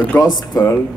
the gospel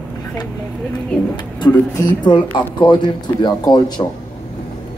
to the people according to their culture.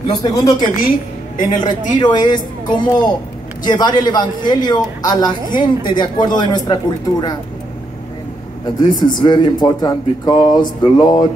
Lo segundo que vi en el retiro es cómo llevar el evangelio a la gente de acuerdo de nuestra cultura. And this is very important because the Lord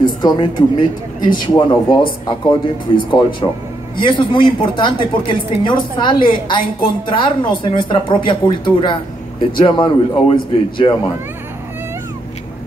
is coming to meet each one of us according to his culture. Y eso es muy importante porque el Señor sale a encontrarnos en nuestra propia cultura. A German will always be a German.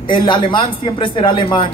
El alemán siempre será alemán.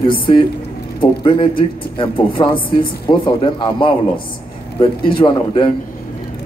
You see, Pope Benedict and Pope Francis, both of them are marvelous, but each one of them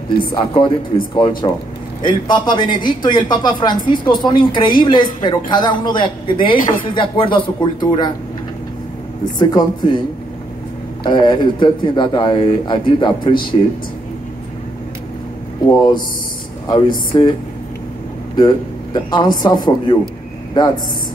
is according to his culture. El Papa Benedicto y el Papa Francisco son increíbles, pero cada uno de, de ellos es de acuerdo a su cultura. The second thing, uh, the third thing that I, I did appreciate was, I will say, the, the answer from you. That's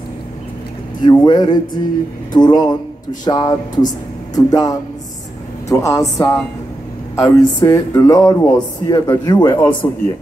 you were ready to run, to shout, to, to dance, to answer. I will say the Lord was here, but you were also here.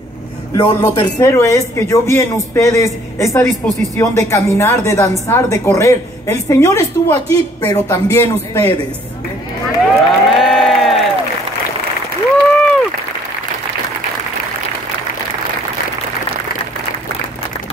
Lo, lo tercero es que yo vi en ustedes esa disposición de caminar, de danzar, de correr. El Señor estuvo aquí, pero también ustedes. Amén.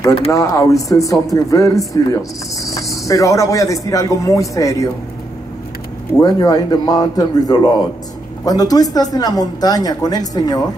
But now I will say something very serious. Pero ahora voy a decir algo muy serio. When you are in the mountain with the Lord Cuando tú estás en la montaña con el Señor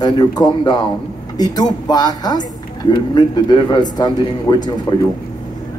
and you come down, y tú bajas, you'll meet the devil standing waiting for you.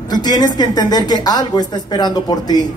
tú tienes que entender que algo está esperando por ti.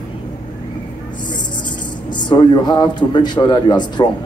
So you have to make sure that you are strong.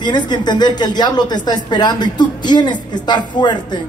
Tienes que entender que el diablo te está esperando y tú tienes que estar fuerte.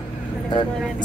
And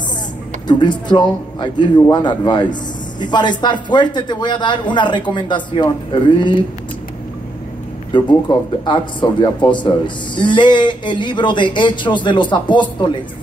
to be strong, I give you one advice. Y para estar fuerte te voy a dar una recomendación. Read the book of the Acts of the Apostles, Lee el libro de Hechos de los Apóstoles,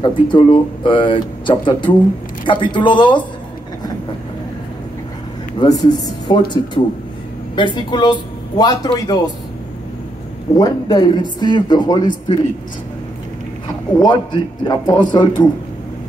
capítulo, uh, chapter 2, capítulo 2, verses 42. versículos 4 y 2. When they received the Holy Spirit, what did the apostle do?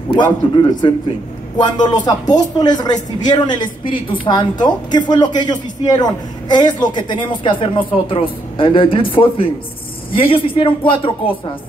We have to do the same thing. Cuando los apóstoles recibieron el Espíritu Santo, ¿qué fue lo que ellos hicieron? Es lo que tenemos que hacer nosotros. And they did four things. Y ellos hicieron cuatro cosas.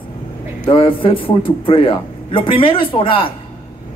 They were faithful to prayer, Lo primero es orar.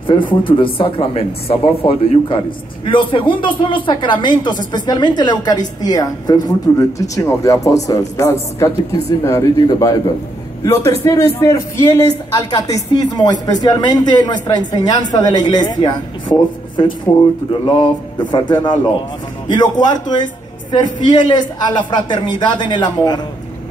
faithful to the sacraments, above all the Eucharist, Lo segundo son los sacramentos, especialmente la Eucaristía. faithful to the teaching of the apostles, that's catechism and reading the Bible. Lo tercero es ser fieles al catecismo, especialmente nuestra enseñanza de la iglesia. Fourth, faithful to the love, the fraternal love. Y lo cuarto es ser fieles a la fraternidad en el amor.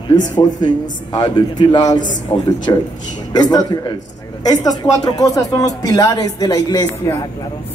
These four things are the pillars of the church. There's Esta- nothing else. Estas cuatro cosas son los pilares de la iglesia.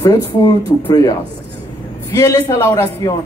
Faithful to prayers. Fieles a la oración.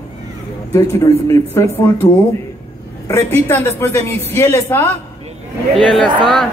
Take it with me. Faithful to Repitan después de mí, fieles a... Fiel está.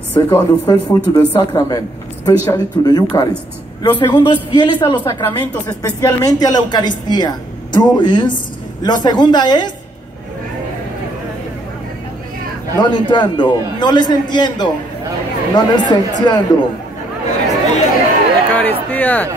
second, faithful to the sacrament, especially to the Eucharist. Lo segundo es fieles a los sacramentos, especialmente a la Eucaristía. Two is Lo segunda es, non intendo, no les entiendo. non entiendo. Eucaristía.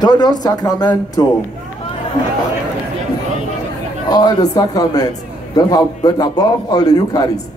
Todo sacramento. all the sacraments, but but above all the Eucharist.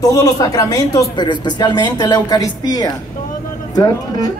Todos los sacramentos, pero especialmente la Eucaristía. Thirdly,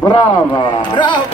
brava. ¡Bravo!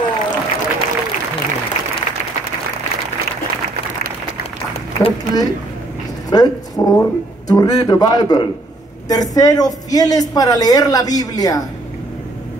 Thirdly, faithful to read the Bible Tercero, fieles para leer la Biblia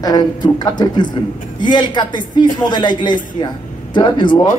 and to catechism. y el catecismo de la iglesia. Third is what?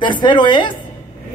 Tercero es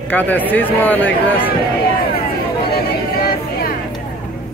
Catecismo de la iglesia.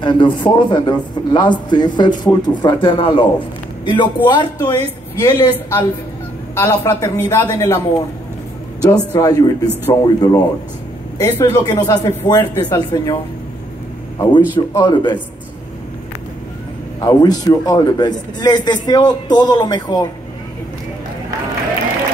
And the fourth and the last thing, faithful to fraternal love. Y lo cuarto es fieles al- a la fraternidad en el amor. Just try you will be strong with the Lord. Eso es lo que nos hace fuertes al Señor. I wish you all the best. I wish you all the best. Les deseo todo lo mejor.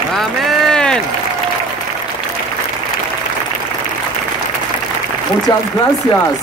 Amén. Muchas gracias.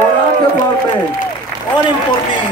Ore por mí. Oren por mí.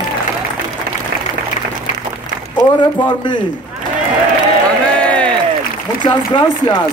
Ore por mí. Amén. Muchas gracias.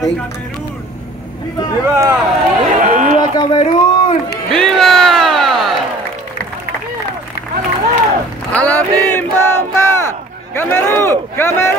¡Viva Camerún! ¡Viva! ¡A la bim bamba! ¡Camerún! ¡Camerún! ¡Ra!